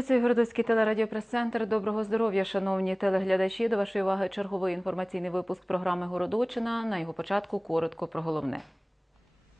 Працює Городоцький телерадіопрес-центр. Доброго здоров'я, шановні телеглядачі. До вашої уваги черговий інформаційний випуск програми Городочина. На його початку коротко про головне.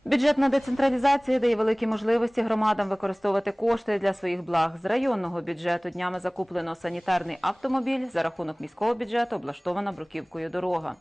Бюджетна децентралізація дає великі можливості громадам використовувати кошти для своїх благ. З районного бюджету днями закуплено санітарний автомобіль. За рахунок міського бюджету облаштована бруківкою дорога.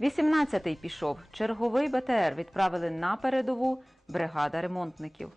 18-й пішов. Черговий БТР відправили на передову бригада ремонтників.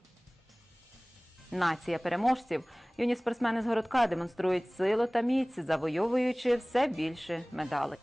Нація переможців. Юні спортсмени з городка демонструють силу та міць, завойовуючи все більше медалей.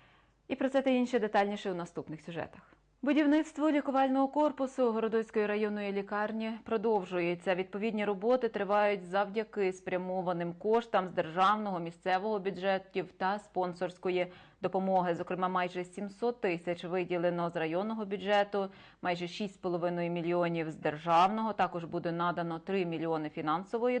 І про це та інше детальніше у наступних сюжетах. Будівництво лікувального корпусу Городоцької районної лікарні продовжується. Відповідні роботи тривають завдяки спрямованим коштам з державного, місцевого бюджетів та спонсорської допомоги. Зокрема, майже 700 тисяч виділено з районного бюджету, майже 6,5 мільйонів з державного. Також буде надано 3 мільйони фінансової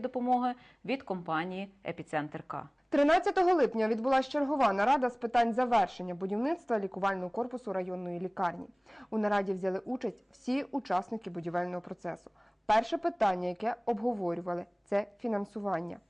допомоги від компанії Епіцентр К. 13 липня відбулася чергова нарада з питань завершення будівництва лікувального корпусу районної лікарні. У нараді взяли участь всі учасники будівельного процесу. Перше питання, яке обговорювали, це фінансування.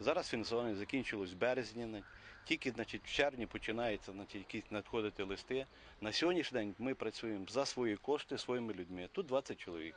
Зараз фінансування закінчилось в березні. Тільки значить, в червні починаються якісь надходити листи. На сьогоднішній день ми працюємо за свої кошти своїми людьми. Тут 20 чоловік.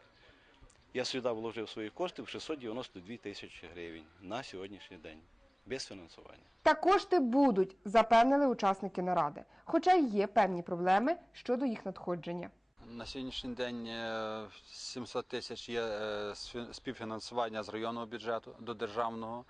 Я сюди вложив свої кошти в 692 тисячі гривень на сьогоднішній день. Без фінансування. Та кошти будуть, запевнили учасники наради. Хоча є певні проблеми щодо їх надходження. На сьогоднішній день е, 700 тисяч є е, співфінансування з районного бюджету до державного.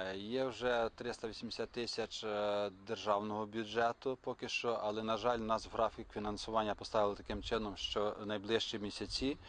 Е, Є вже 380 тисяч е, державного бюджету поки що, але на жаль, нас в графік фінансування поставили таким чином, що найближчі місяці е,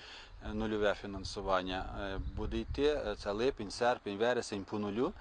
нульове фінансування е, буде йти. Е, Це липень, серпень, вересень по нулю,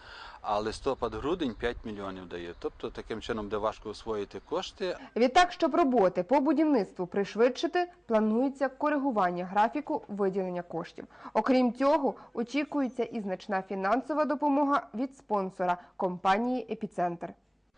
а листопад-грудень 5 мільйонів дає. Тобто таким чином, де важко освоїти кошти, Відтак, щоб роботи по будівництву пришвидшити, планується коригування графіку виділення коштів. Окрім цього, очікується і значна фінансова допомога від спонсора компанії Епіцентр.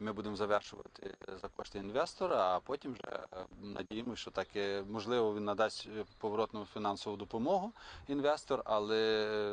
Ми будемо завершувати за кошти інвестора, а потім вже е, надіємося, що таки можливо він надасть е, поворотну фінансову допомогу інвестор, але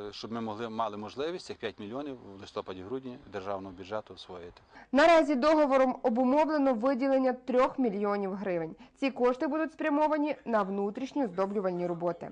е, щоб ми могли мали можливість цих 5 мільйонів в листопаді-грудні державного бюджету освоїти. Наразі договором обумовлено виділення 3 мільйонів гривень. Ці кошти будуть спрямовані на внутрішні оздоблювальні роботи.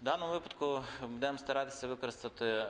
В даному випадку будемо старатися використати е,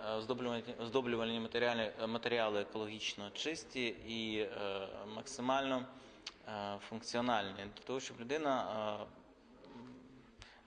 оздоблювальні, матеріали, матеріали екологічно чисті і е, максимально е, функціональні для того, щоб людина,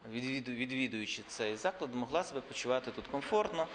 е, відвідуючи цей заклад, могла себе почувати тут комфортно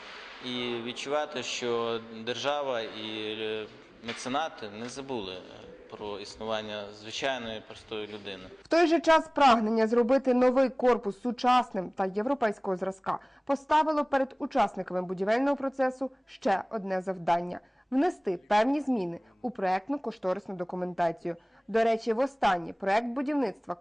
і відчувати, що держава і е, меценати не забули е, про існування звичайної простої людини. В той же час прагнення зробити новий корпус сучасним та європейського зразка поставило перед учасниками будівельного процесу ще одне завдання внести певні зміни у проектно-кошторисну документацію. До речі, востаннє проект будівництва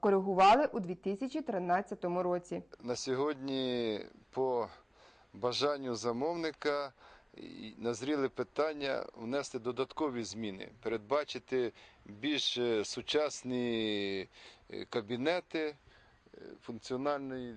коригували у 2013 році. На сьогодні по бажанню замовника назріли питання внести додаткові зміни, передбачити більш е, сучасні е, кабінети е, функціональної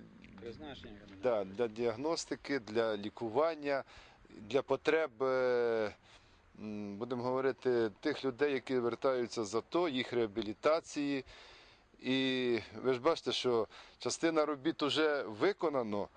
да, для діагностики, для лікування, для потреб, будемо говорити, тих людей, які вертаються з АТО, їх реабілітації. І ви ж бачите, що частина робіт вже виконано,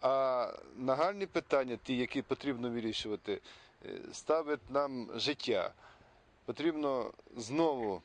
а нагальні питання, ті, які потрібно вирішувати, е, ставить нам життя. Потрібно знову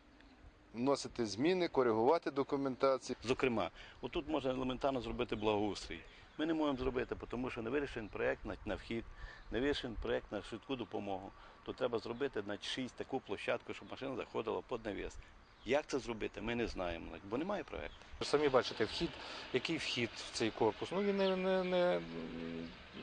вносити зміни, коригувати документацію. Зокрема, отут можна елементарно зробити благоустрій. Ми не можемо зробити, тому що не вирішений проєкт на, вхід, не вирішений проєкт на швидку допомогу. То треба зробити на 6 таку площадку, щоб машина заходила під навіс. Як це зробити, ми не знаємо, бо немає проєкту. Самі бачите, вхід, який вхід в цей корпус? Ну він не, не, не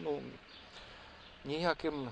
ну, ніяким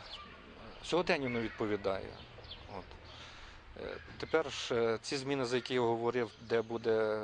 сьогоденню не відповідає. От. Е, Тепер ж е, ці зміни, за які я говорив, де буде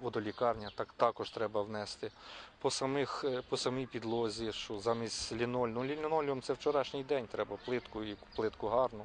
водолікарня, так також треба внести. По, самих, е, по самій підлозі, що замість ліноль, ну лінолеум це вчорашній день, треба плитку і плитку гарну,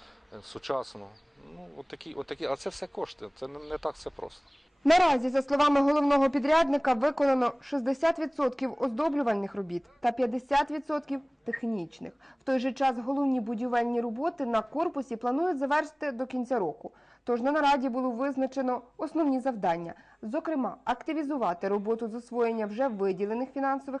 сучасну. Ну, отакі, отакі, а це все кошти, це не, не так все просто. Наразі, за словами головного підрядника, виконано 60% оздоблювальних робіт та 50% технічних. В той же час головні будівельні роботи на корпусі планують завершити до кінця року. Тож на нараді було визначено основні завдання, зокрема, активізувати роботу з освоєння вже виділених фінансових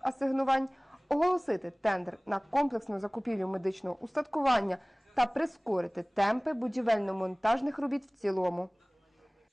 асигнувань, оголосити тендер на комплексну закупівлю медичного устаткування та прискорити темпи будівельно-монтажних робіт в цілому.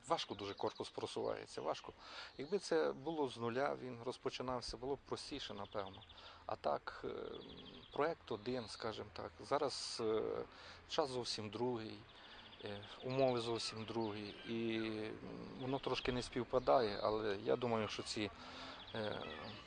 Важко дуже корпус просувається, важко. Якби це було з нуля, він розпочинався, було б простіше, напевно. А так, е, проект один, скажімо так. Зараз е, час зовсім другий, е, умови зовсім другі. І воно трошки не співпадає, але я думаю, що ці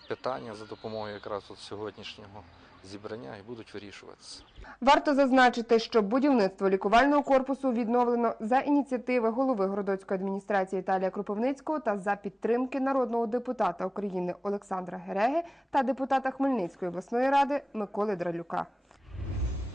питання за допомогою якраз от сьогоднішнього зібрання і будуть вирішуватися. Варто зазначити, що будівництво лікувального корпусу відновлено за ініціативи голови Городоцької адміністрації Віталія Кропивницького та за підтримки народного депутата України Олександра Гереги та депутата Хмельницької обласної ради Миколи Дралюка.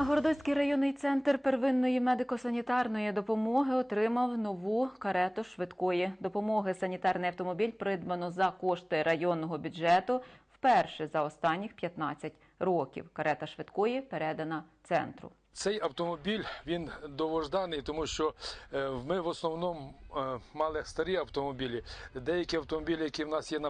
Городоцький районний центр первинної медико-санітарної допомоги отримав нову карету швидкої допомоги. Санітарний автомобіль придбано за кошти районного бюджету вперше за останніх 15 років. Карета швидкої передана центру. Цей автомобіль він довожданий, тому що е, ми в основному е, мали старі автомобілі. Деякі автомобілі, які в нас є на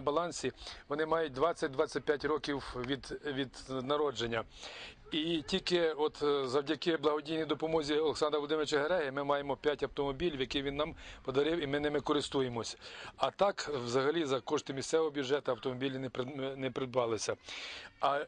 балансі, вони мають 20-25 років від, від народження. І тільки от е, завдяки благодійній допомозі Олександра Володимировича Гереги ми маємо 5 автомобілів, які він нам подарив, і ми ними користуємось. А так, взагалі, за кошти місцевого бюджету автомобілі не придбалися. А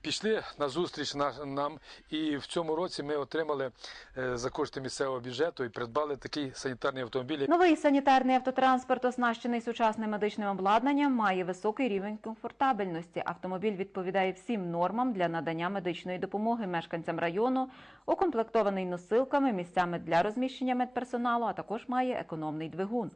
пішли на зустріч нам, і в цьому році ми отримали е, за кошти місцевого бюджету і придбали такий санітарний автомобіль. Новий санітарний автотранспорт, оснащений сучасним медичним обладнанням, має високий рівень комфортабельності. Автомобіль відповідає всім нормам для надання медичної допомоги мешканцям району, укомплектований носилками, місцями для розміщення медперсоналу, а також має економний двигун.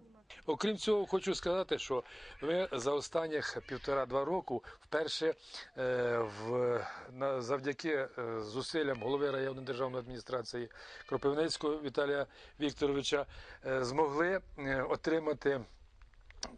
Окрім цього, хочу сказати, що ви за останніх півтора-два року вперше е, в, на, завдяки е, зусиллям голови районної державної адміністрації Кропивницького Віталія Вікторовича е, змогли отримати.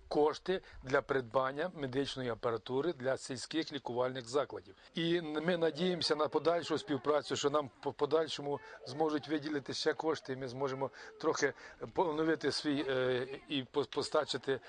Кошти для придбання медичної апаратури для сільських лікувальних закладів, і ми надіємося на подальшу співпрацю, що нам по подальшому зможуть виділити ще кошти, і ми зможемо трохи поновити свій е, і постачити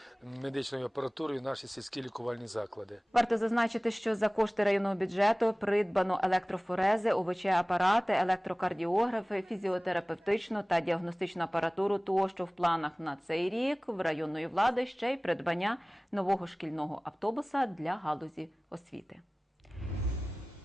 медичною апаратурою наші сільські лікувальні заклади. Варто зазначити, що за кошти районного бюджету придбано електрофорези, ОВЧ-апарати, електрокардіографи, фізіотерапевтичну та діагностичну апаратуру. Тощо в планах на цей рік в районної влади ще й придбання нового шкільного автобуса для галузі освіти.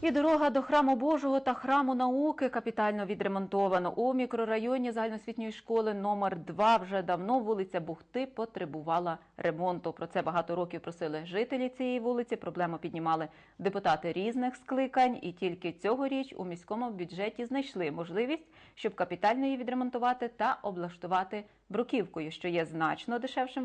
І дорога до храму Божого та храму науки капітально відремонтовано. У мікрорайоні загальноосвітньої школи номер 2 вже давно вулиця Бухти потребувала ремонту. Про це багато років просили жителі цієї вулиці. Проблему піднімали депутати різних скликань, і тільки цьогоріч у міському бюджеті знайшли можливість, щоб капітально її відремонтувати та облаштувати бруківкою, що є значно дешевшим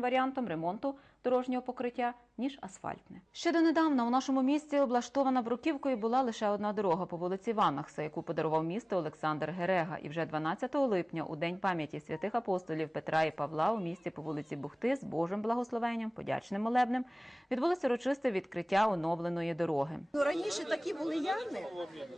варіантом ремонту дорожнього покриття ніж асфальтне. Ще донедавна у нашому місті облаштована бруківкою була лише одна дорога по вулиці Ванахса, яку подарував місто Олександр Герега. І вже 12 липня, у день пам'яті святих апостолів Петра і Павла, у місті по вулиці Бухти з Божим благословенням, подячним молебнем, відбулося урочисте відкриття оновленої дороги. Ну, раніше такі були ями,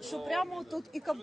що прямо тут і, каб...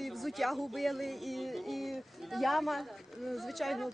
і взуття губили, і, і яма, е, звичайно,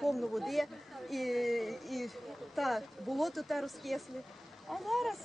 повно води, і, і та болото те розкисли. А зараз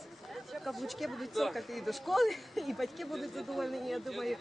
каблучки будуть цокати і до школи, і батьки будуть задоволені, я думаю,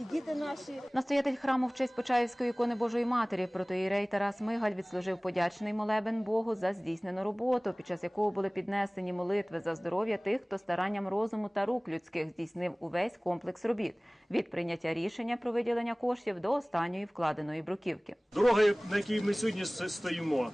і діти наші. Настоятель храму в честь Почаївської ікони Божої Матері протоїрей Тарас Мигаль відслужив подячний молебен Богу за здійснену роботу, під час якого були піднесені молитви за здоров'я тих, хто старанням розуму та рук людських здійснив увесь комплекс робіт від прийняття рішення про виділення коштів до останньої вкладеної бруківки. Дорога, на якій ми сьогодні стоїмо,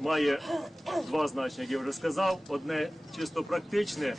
має два значення, як я вже сказав. Одне чисто практичне.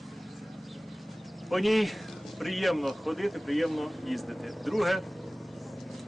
По ній приємно ходити, приємно їздити. Друге,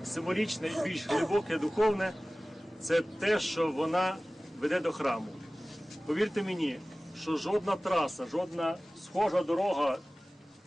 символічне більш глибоке, духовне це те, що вона веде до храму. Повірте мені, що жодна траса, жодна схожа дорога,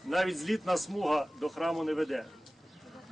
навіть злітна смуга до храму не веде.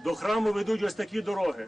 До храму ведуть ось такі дороги.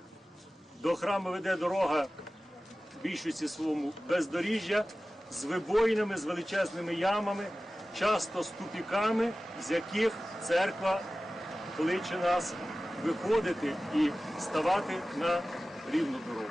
До храму веде дорога більшості своєму бездоріжжя з вибоїнами, з величезними ямами, часто з тупіками, з яких церква кличе нас виходити і ставати на рівну дорогу.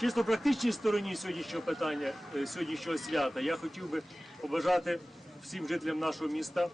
Чисто практичній стороні сьогоднішнього питання, е, сьогоднішнього свята, я хотів би побажати всім жителям нашого міста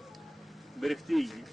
берегти її.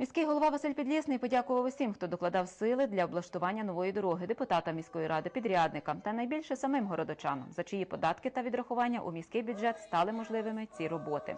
Міський голова Василь Підлісний подякував усім, хто докладав сили для облаштування нової дороги, депутатам міської ради, підрядникам та найбільше самим городочанам, за чиї податки та відрахування у міський бюджет стали можливими ці роботи.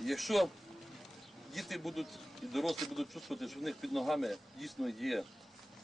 Якщо діти будуть і дорослі будуть чувствувати, що в них під ногами дійсно є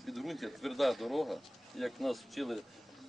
підґрунтя, тверда дорога, як нас вчили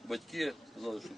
батьки, казали, що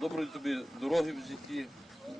доброї тобі дороги в житті.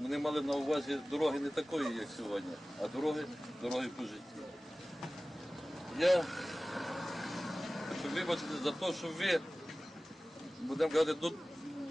Вони мали на увазі дороги не такої, як сьогодні, а дороги, дороги по житті. Я хочу вибачити за те, що ви, будемо казати, до,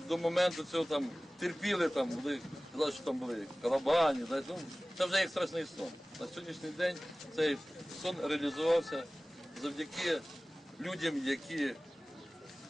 до моменту цього там терпіли, там були, казали, що там були калабані. знаєте, Ну, це вже як страшний сон. На сьогоднішній день цей сон реалізувався завдяки людям, які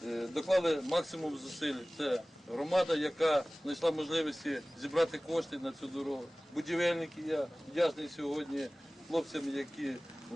е, доклали максимум зусиль. Це громада, яка знайшла можливості зібрати кошти на цю дорогу. Будівельники, я вдячний сьогодні хлопцям, які,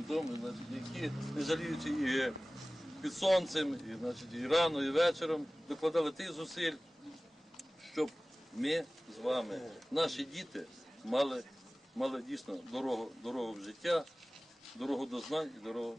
тому, значить, які не жаліючи і під сонцем, і, значить, і рано, і вечором докладали тих зусиль, щоб ми з вами, наші діти, мали, мали дійсно дорогу, дорогу в життя, дорогу до знань і дорогу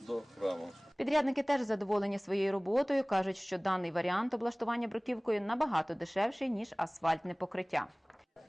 до храму. Підрядники теж задоволені своєю роботою. кажуть, що даний варіант облаштування бруківкою набагато дешевший ніж асфальтне покриття.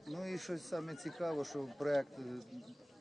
Ну і щось саме цікаво, що проект, е,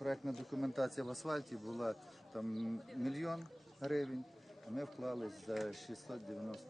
проектна документація в асфальті була там мільйон гривень, а ми вклали за 690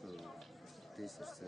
тисяч. Це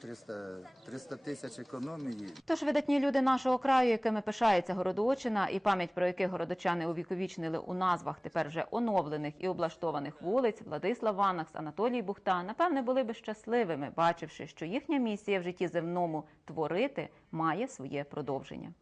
300 300 тисяч економії. Тож видатні люди нашого краю, якими пишається Городочина, і пам'ять про яких городочани увіковічнили у назвах тепер вже оновлених і облаштованих вулиць Владислав Ванакс, Анатолій Бухта, напевне, були би щасливими, бачивши, що їхня місія в житті земному творити має своє продовження.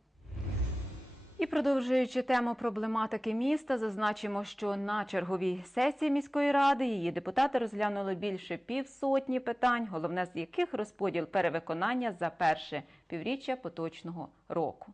І продовжуючи тему проблематики міста, зазначимо, що на черговій сесії міської ради її депутати розглянули більше півсотні питань, головне з яких розподіл перевиконання за перше півріччя поточного року.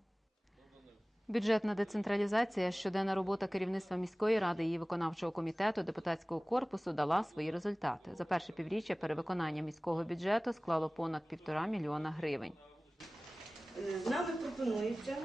Бюджетна децентралізація, щоденна робота керівництва міської ради її виконавчого комітету депутатського корпусу дала свої результати. За перше півріччя перевиконання міського бюджету склало понад півтора мільйона гривень. Е, Нами пропонується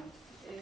е,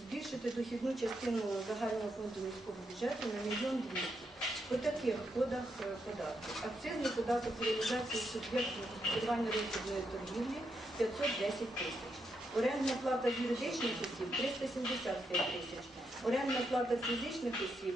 збільшити дохідну частину загального фонду міського бюджету на мільйон двісті. По таких кодах е, податків. Акцизний податок з реалізації суб'єктів господарювання роздрібної торгівлі 510 тисяч. Орендна плата з юридичних осіб 375 тисяч. Орендна плата з фізичних осіб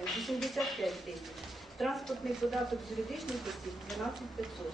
е, 85 тисяч. Транспортний податок з юридичних осіб 12 500.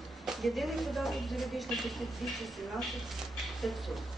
Єдиний податок з юридичних осіб 217 500.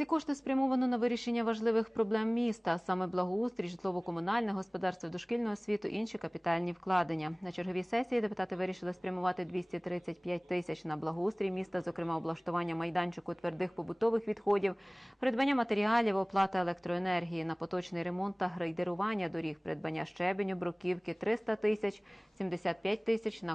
Ці кошти спрямовано на вирішення важливих проблем міста, саме благоустрій, житлово-комунальне господарство, дошкільну освіту, інші капітальні вкладення. На черговій сесії депутати вирішили спрямувати 235 тисяч на благоустрій міста, зокрема облаштування майданчику твердих побутових відходів, придбання матеріалів, оплата електроенергії на поточний ремонт та грейдерування доріг, придбання щебеню, бруківки 300 тисяч, 75 тисяч на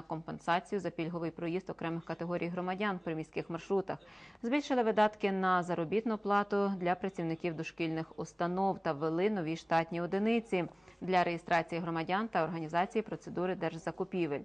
компенсацію за пільговий проїзд окремих категорій громадян при міських маршрутах. Збільшили видатки на заробітну плату для працівників дошкільних установ та ввели нові штатні одиниці для реєстрації громадян та організації процедури держзакупівель.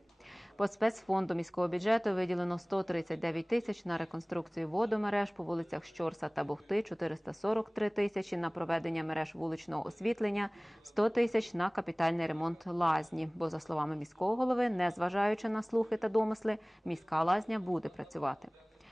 По спецфонду міського бюджету виділено 139 тисяч на реконструкцію водомереж по вулицях Щорса та Бухти, 443 тисячі на проведення мереж вуличного освітлення, 100 тисяч на капітальний ремонт лазні. Бо, за словами міського голови, незважаючи на слухи та домисли, міська лазня буде працювати.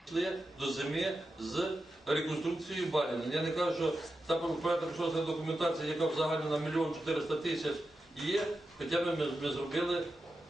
Йшли до зими з реконструкцією Баліна. Я не кажу, що та проєктна документація, яка взагалі на мільйон 400 тисяч є, хоча б ми, ми зробили,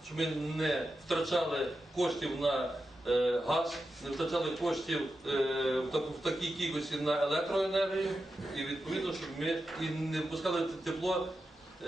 щоб ми не втрачали коштів на е, газ, не втрачали коштів е, в, таку- в такій кількості на електроенергію, і відповідно, щоб ми і не пускали тепло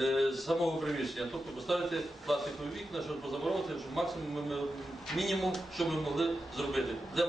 е, з самого приміщення, тобто поставити пластикові вікна, щоб позаборонити, щоб максимум ми- мінімум, що ми могли зробити. Де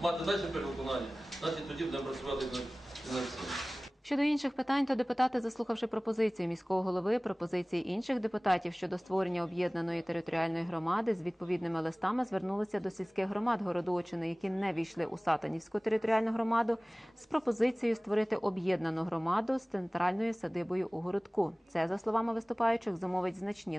мати далі перевиконання, значить тоді будемо працювати на цим. Щодо інших питань, то депутати, заслухавши пропозицію міського голови, пропозиції інших депутатів щодо створення об'єднаної територіальної громади з відповідними листами звернулися до сільських громад Городочини, які не війшли у Сатанівську територіальну громаду, з пропозицією створити об'єднану громаду з центральною садибою у городку. Це, за словами виступаючих, замовить значні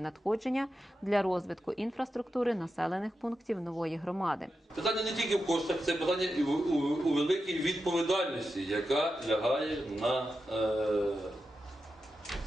надходження для розвитку інфраструктури населених пунктів нової громади. Питання не тільки в коштах, це питання і у великій відповідальності, яка лягає на е,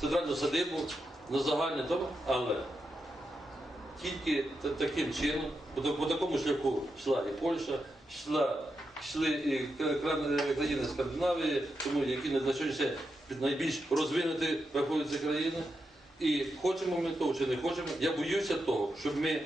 центральну садибу, на загальне дома, але тільки таким чином, по, такому шляху йшла і Польща, йшла, йшли і кра- кра- країни Скандинавії, тому які на сьогодні найбільш розвинуті рахуються країни. І хочемо ми того чи не хочемо, я боюся того, щоб ми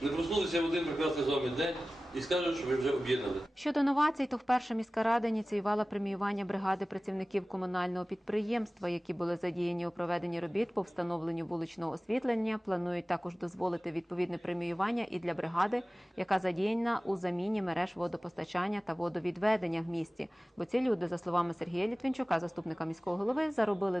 не проснулися в один прекрасний з вами день і скажуть, що ви вже об'єднали. Щодо новацій, то вперше міська рада ініціювала преміювання бригади працівників комунального підприємства, які були задіяні у проведенні робіт по встановленню вуличного освітлення. Планують також дозволити відповідне преміювання і для бригади, яка задіяна у заміні мереж водопостачання та водовідведення в місті. Бо ці люди, за словами Сергія Літвінчука, заступника міського голови, заробили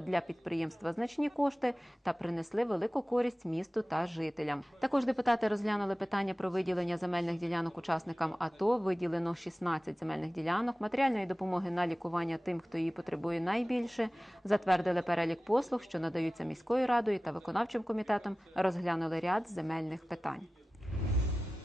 для підприємства значні кошти та принесли велику користь місту та жителям. Також депутати розглянули питання про виділення земельних ділянок учасникам АТО. Виділено 16 земельних ділянок, матеріальної допомоги на лікування тим, хто її потребує найбільше. Затвердили перелік послуг, що надаються міською радою та виконавчим комітетом. Розглянули ряд земельних питань.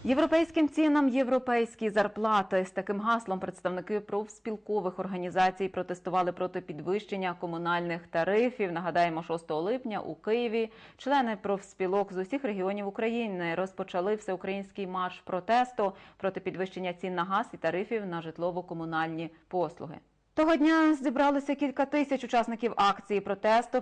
Європейським цінам європейські зарплати з таким гаслом представники профспілкових організацій протестували проти підвищення комунальних тарифів. Нагадаємо, 6 липня у Києві члени профспілок з усіх регіонів України розпочали всеукраїнський марш протесту проти підвищення цін на газ і тарифів на житлово-комунальні послуги. Того дня зібралося кілька тисяч учасників акції протесту.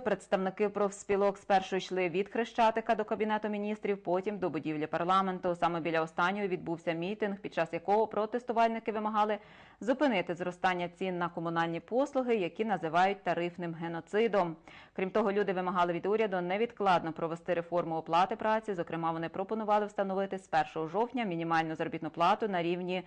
Представники профспілок спершу йшли від Хрещатика до кабінету міністрів, потім до будівлі парламенту. Саме біля останньої відбувся мітинг, під час якого протестувальники вимагали зупинити зростання цін на комунальні послуги, які називають тарифним геноцидом. Крім того, люди вимагали від уряду невідкладно провести реформу оплати праці. Зокрема, вони пропонували встановити з 1 жовтня мінімальну заробітну плату на рівні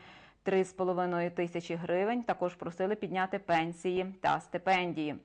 3,5 тисячі гривень. Також просили підняти пенсії та стипендії.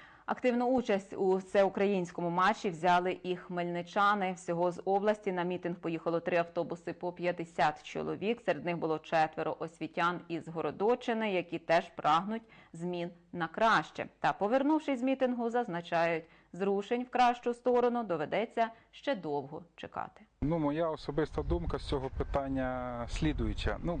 Активну участь у всеукраїнському матчі взяли і хмельничани. Всього з області на мітинг поїхало три автобуси по 50 чоловік. Серед них було четверо освітян із Городочини, які теж прагнуть змін на краще. Та повернувшись з мітингу, зазначають, зрушень в кращу сторону доведеться ще довго чекати. Ну, моя особиста думка з цього питання слідуюча. Ну,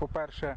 по-перше, е,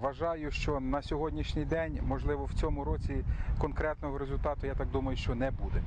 вважаю, що на сьогоднішній день, можливо, в цьому році конкретного результату, я так думаю, що не буде.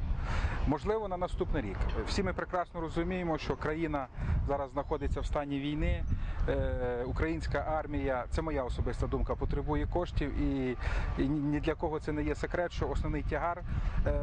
Можливо, на наступний рік. Всі ми прекрасно розуміємо, що країна зараз знаходиться в стані війни. Е, Українська армія, це моя особиста думка, потребує коштів, і, і ні для кого це не є секрет, що основний тягар е,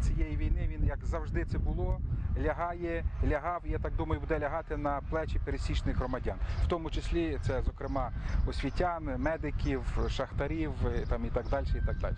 цієї війни він як завжди це було. Лягає, лягав, я так думаю, буде лягати на плечі пересічних громадян, в тому числі це, зокрема, освітян, медиків, шахтарів е, там і так далі. І так далі.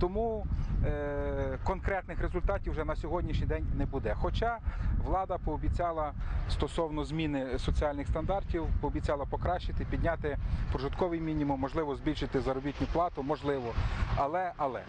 Тому е, конкретних результатів вже на сьогоднішній день не буде. Хоча влада пообіцяла стосовно зміни соціальних стандартів, пообіцяла покращити, підняти прожитковий мінімум, можливо, збільшити заробітну плату, можливо, але але.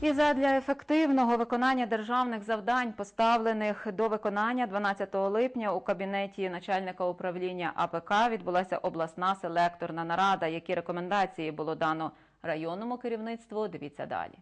І задля ефективного виконання державних завдань, поставлених до виконання 12 липня у кабінеті начальника управління АПК відбулася обласна селекторна нарада. Які рекомендації було дано районному керівництву? Дивіться далі.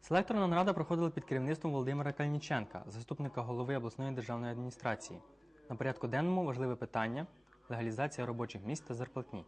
Селекторна нарада проходила під керівництвом Володимира Кальніченка, заступника голови обласної державної адміністрації. На порядку денному важливе питання легалізація робочих місць та зарплатні.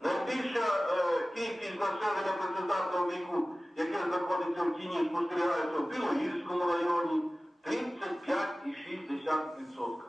Найбільша е, кількість населення працездатного віку, яке знаходиться в тіні, спостерігається в Білогірському районі 35,6%.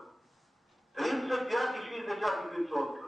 35,6%.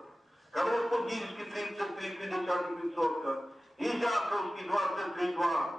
Кам'янець-Подільський 33,2%. Ізяславський 23,2%.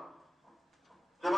Це в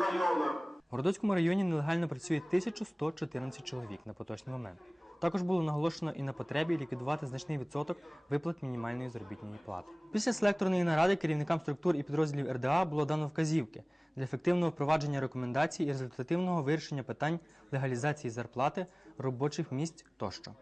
районах. В Городоцькому районі нелегально працює 1114 чоловік на поточний момент. Також було наголошено і на потребі ліквідувати значний відсоток виплат мінімальної заробітної плати. Після селекторної наради керівникам структур і підрозділів РДА було дано вказівки для ефективного впровадження рекомендацій і результативного вирішення питань легалізації зарплати, робочих місць тощо.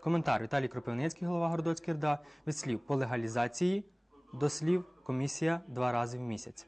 Коментар Віталій Кропивницький, голова Городоцької РДА, від слів по легалізації До слів, комісія два рази в місяць.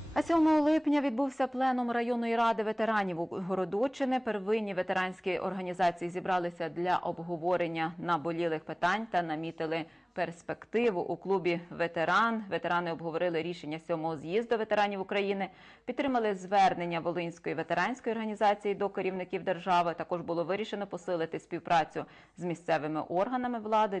А 7 липня відбувся пленум районної ради ветеранів Городочини. Первинні ветеранські організації зібралися для обговорення наболілих питань та намітили перспективу у клубі ветеран. Ветерани обговорили рішення сьомого з'їзду ветеранів України, підтримали звернення Волинської ветеранської організації до керівників держави. Також було вирішено посилити співпрацю з місцевими органами влади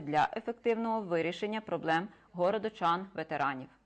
для ефективного вирішення проблем городочан ветеранів.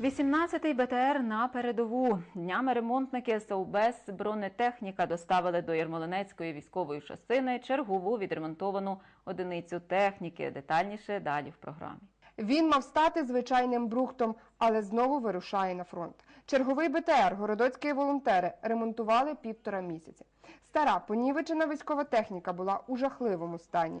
18-й БТР на передову. Днями ремонтники СОБЕС бронетехніка доставили до Єрмолинецької військової частини чергову відремонтовану одиницю техніки. Детальніше далі в програмі. Він мав стати звичайним брухтом, але знову вирушає на фронт. Черговий БТР городоцькі волонтери ремонтували півтора місяці. Стара понівечена військова техніка була у жахливому стані.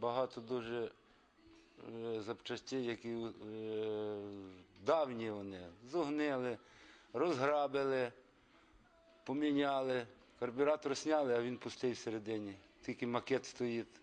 Багато дуже е, запчастей, які е, давні вони, зугнили, розграбили, поміняли. Карбюратор сняли, а він пустий всередині. Тільки макет стоїть.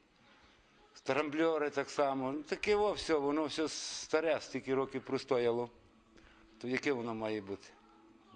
Старамбльори так само. Ну, таке во все, воно все старе, стільки років простояло. То яке воно має бути?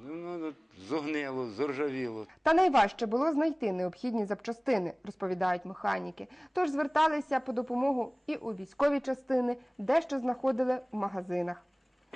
Ну, Воно зогнило, зоржавіло. Та найважче було знайти необхідні запчастини, розповідають механіки. Тож зверталися по допомогу і у військові частини, дещо знаходили в магазинах.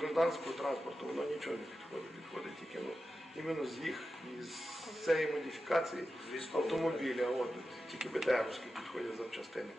Гражданського транспорту воно нічого не підходить. Підходить тільки ну, іменно з їх, з цієї модифікації автомобіля. От, тільки БТРовські підходять запчастини.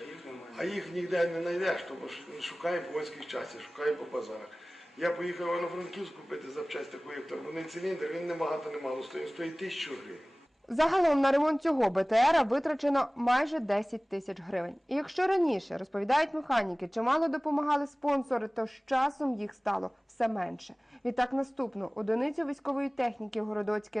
А їх ніде не знайдеш, тому що шукає по воїнських часі, шукає по базарах. Я поїхав на Франківську купити запчасть як турбовий циліндр, він небагато немало стоїть, стоїть тисячу гривень. Загалом на ремонт цього БТРа витрачено майже 10 тисяч гривень. І якщо раніше, розповідають механіки, чимало допомагали спонсори, то з часом їх стало все менше. Відтак наступну одиницю військової техніки городоцькі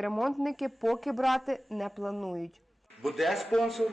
ремонтники поки брати не планують. буде спонсор,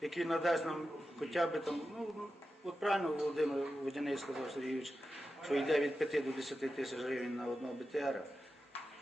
який надасть нам хоча б там, ну, от правильно Володимир Водяний сказав Сергійович, що йде від 5 до 10 тисяч гривень на одного БТРа.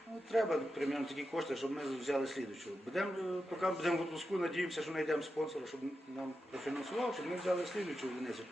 Ну, треба примерно такі кошти, щоб ми взяли слідучого. Будемо, е, поки будемо в відпуску, надіємося, що знайдемо спонсора, щоб нам профінансував, щоб ми взяли слідучу одиницю.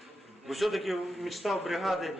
Бо все-таки мечта бригади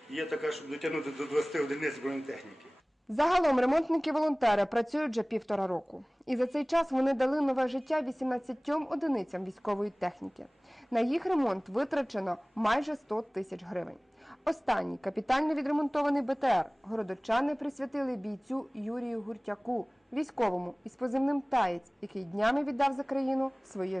є така, щоб дотягнути до 20 одиниць бронетехніки. Загалом ремонтники-волонтери працюють вже півтора року. І за цей час вони дали нове життя 18 одиницям військової техніки. На їх ремонт витрачено майже 100 тисяч гривень. Останній капітально відремонтований БТР городочани присвятили бійцю Юрію Гуртяку, військовому із позивним Таєць, який днями віддав за країну своє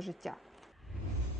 життя.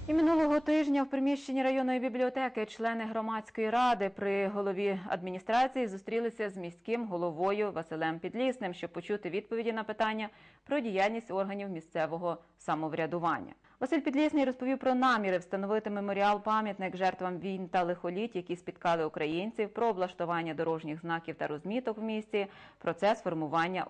І минулого тижня в приміщенні районної бібліотеки члени громадської ради при голові адміністрації зустрілися з міським головою Василем Підлісним, щоб почути відповіді на питання про діяльність органів місцевого самоврядування. Василь Підлісний розповів про наміри встановити меморіал пам'ятник жертвам війн та лихоліть, які спіткали українців, про облаштування дорожніх знаків та розміток в місті, процес формування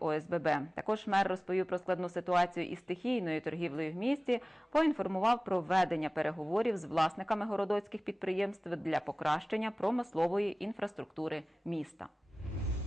ОСББ. Також мер розповів про складну ситуацію із стихійною торгівлею в місті, поінформував про ведення переговорів з власниками городоцьких підприємств для покращення промислової інфраструктури міста.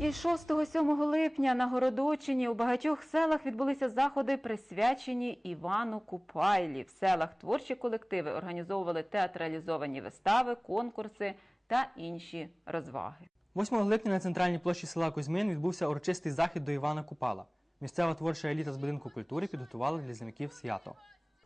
І 6-7 липня на Городочині у багатьох селах відбулися заходи, присвячені Івану Купайлі. В селах творчі колективи організовували театралізовані вистави, конкурси та інші розваги. 8 липня на центральній площі села Кузьмин відбувся урочистий захід до Івана Купала. Місцева творча еліта з будинку культури підготувала для земляків свято.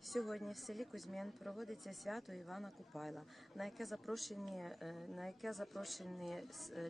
Сьогодні в селі Кузьмін проводиться свято Івана Купайла, на яке запрошені, е, на яке запрошені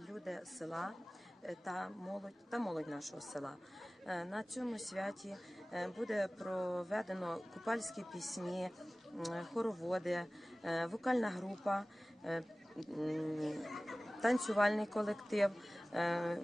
люди з села та молодь та молодь нашого села. Е, На цьому святі е, буде проведено купальські пісні, хороводи, е, вокальна група, е, танцювальний колектив, е,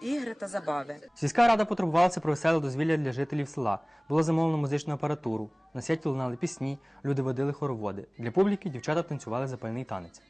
ігри та забави. Сільська рада потурбувалася про веселе дозвілля для жителів села. Було замовлено музичну апаратуру. На святі лунали пісні, люди водили хороводи. Для публіки дівчата танцювали запальний танець.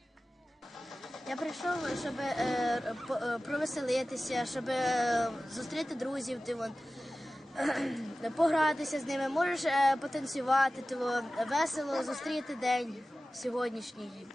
Я прийшов, щоб е, е, провеселитися, щоб е, зустріти друзів, ти вон, погратися з ними, можеш е, потанцювати, ти вон, весело зустріти день сьогоднішній.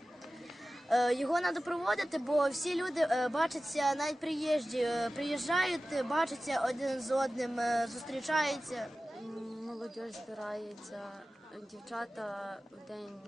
Е, Його треба проводити, бо всі люди е, бачаться, навіть приїжджі, е, приїжджають, е, бачаться один з одним, е, зустрічаються. Молодь збирається, дівчата в день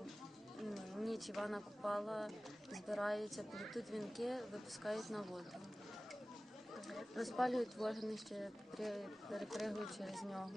ніч Івана Купала збираються, плетуть вінки, випускають на воду. Розпалюють вогнище, при- перепригують через нього.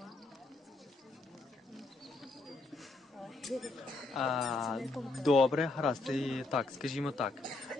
А, добре, гаразд. І, так, скажімо так.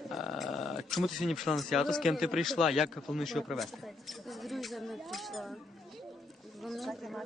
А, чому ти сьогодні прийшла на свято? З ким ти прийшла? Як плануєш його провести? З друзями прийшла. Вони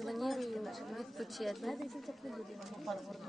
планую відпочити.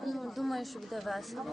Ну, думаю, що буде весело.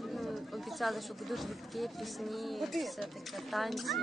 Ну, обіцяли, що будуть гудки, пісні, все таке, танці.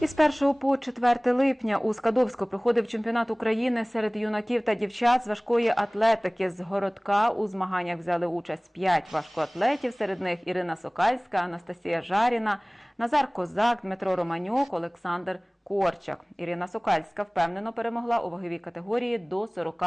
Із 1 по 4 липня у Скадовську проходив чемпіонат України серед юнаків та дівчат з важкої атлетики. З городка у змаганнях взяли участь 5 важкоатлетів. Серед них Ірина Сокальська, Анастасія Жаріна, Назар Козак, Дмитро Романюк, Олександр Корчак. Ірина Сокальська впевнено перемогла у ваговій категорії до 40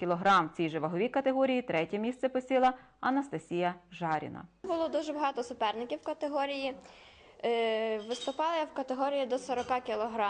кг. В цій же ваговій категорії третє місце посіла Анастасія Жаріна. Було дуже багато суперників в категорії. Е, Виступала я в категорії до 40 кг.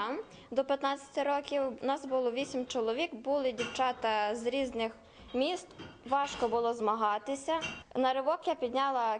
До 15 років у нас було 8 чоловік, були дівчата з різних міст. Важко було змагатися. На ривок я підняла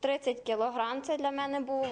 30 кг. Це для мене був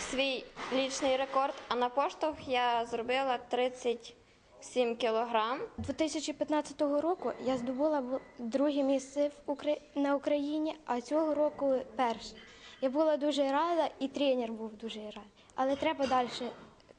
свій лічний рекорд. А на поштовх я зробила 37 кілограм. 2015 року я здобула друге місце на Україні, а цього року перше. Я була дуже рада, і тренер був дуже радий. Але треба далі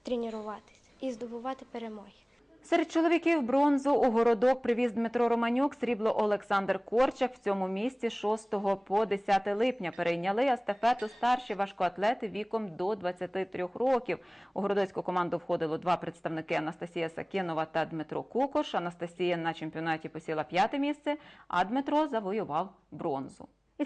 тренуватися і здобувати перемоги. Серед чоловіків бронзу у городок привіз Дмитро Романюк, срібло Олександр Корчак. В цьому місці 6 по 10 липня перейняли естафету старші важкоатлети віком до 23 років. У городоцьку команду входило два представники Анастасія Сакенова та Дмитро Кукош. Анастасія на чемпіонаті посіла п'яте місце, а Дмитро завоював бронзу. І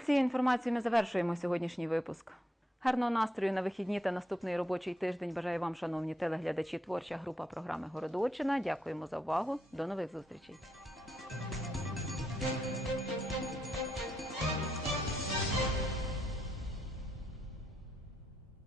цією інформацією ми завершуємо сьогоднішній випуск. Гарного настрою на вихідні та наступний робочий тиждень. Бажаю вам, шановні телеглядачі, творча група програми Городочина. Дякуємо за увагу. До нових зустрічей.